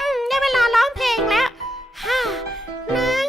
อืมได้เวลาร้องเพลงแล้วห้าหนึ่ง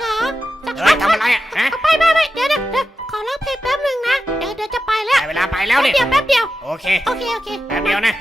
สองสามเฮ้ยทำอะไรอะฮะเอาไปไปไปเดี๋ยวเดี๋ยวเดี๋ยวขอร้องเพลงแป๊บหนึ่งนะเดี๋ยวเดี๋ยวจะไปแล้วได้เวลาไปแล้วแป๊บเนี่ย เดียวแป๊บเดียวโอเค โอเคโอเคแป๊บเดียวนะ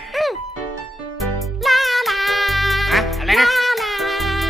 ลาลาฮะอะไรนะ ลา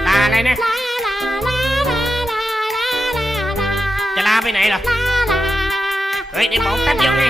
ลาอะไรนะ ลาลาลาลาลาลาลาลาจะลาไปไหนเหรอ ลาลา เฮ้ยได้บอกแป๊บเดียวไง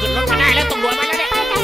ขึ้นรถไม่ได้แล้วตำรวจมาแล้วเนี่ย ไปกัน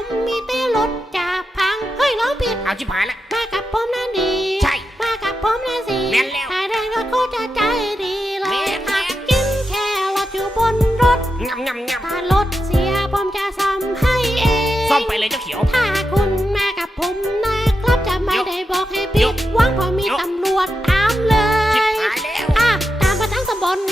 มมีแต่รถจะพัง เฮ้ยร้องผิดเอาชิบหายละ มากับผมนั่นดีใช่มากับผมนั่นสิแม่นแล้วถ้าได้รถก็จะใจดีเลแม่ยนแม่นกินแค่รถอยู่บนรถ งำงำงถ้ารถเสียผมจะซ่อมให้เองำซ่อมไปเลยเจ้าเขียว ถ้าคุณมากับผมนะครับจะไม่ยกได้บอกให้ผิยดกหวังเพราะมียก ตำรวจตามเลชิบยหายแล้ว อะตามมาทั้งตำบล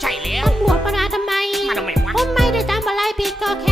ใช่แล้วตำรวจมาทำไม มาทำไมวะผมไม่ได้ทำอะไรผิดก็แค่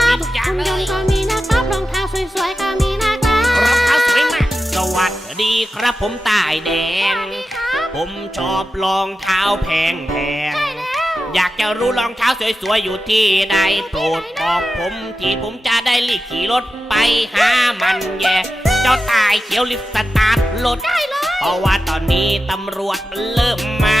ครับผมตายแดงสวัสดีครับผมชอบรองเท้าแพงแพงใช่แล้วอยากจะรู้รองเท้าสวยๆอยู่ที่ใดโปรดบอกผมทีผมจะได้รีบขี่รถไปหามันแย่เจ้าตายเขียวลิฟต์สตาร์ทรถได้เลยเพราะว่าตอนนี้ตำรวจมันเริ่มมา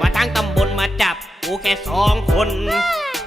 มาทั้งตำบลมาจับกูแค่สองคน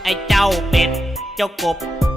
ไอ้เจ้าเป็ด เจ้ากบมัน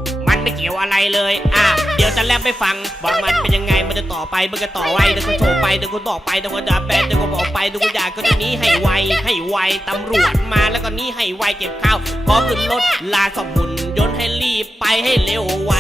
ไม่เกี่ยวอะไรเลย อะ เดี๋ยวจะแลบไปฟังว่ามันเป็นยังไง มันจะต่อไปมันก็ต่อไวเดี๋ยวก็โชว์ไปเดี๋ยวก็ต่อไปเดี๋ยวก็ดับแบนเดี๋ยวก็บอกไปเดี๋ยวก็อยากก็จะหนี้ให้ไว ให้ไว ตำรวจมาแล้วก็หนี้ให้ไวเก็บข้าวพอขึ้นรถลาสอบหุ่นยนต์ให้รีบไปให้เร็วไว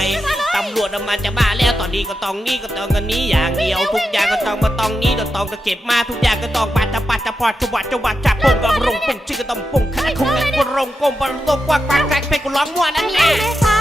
ตำรวจมันจะมาแล้วตอนนี้ก็ต้องนี่ก็ต้องกันนี้อย่างเดียว ทุกอย่างก็ต้องมาต้องนี้ก็ต้องก็เก็บมาทุกอย่างก็ต้องปัดจะปัดจะพอดจังหวัดจังหวัดจับปุ่งกับรงปุ่งชื่อก็ต้องปุ่งขนาดคุ้งกันกุรงกลมปลงกว้างกว้างแกล้งเพลงกูร้องมั่วนะเนี่ย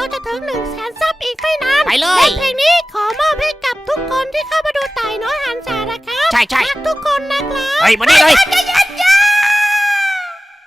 เราจะถึง1นึ่งแสนซับอีกไม่นานไปเลและยเพลงนี้ขอมอบให้กับทุกคนที่เข้ามาดูไต่น้อยหันสานะครับใช่ใช่รักทุกคนนะครับเฮ้ยมานี่เลยใจเย็น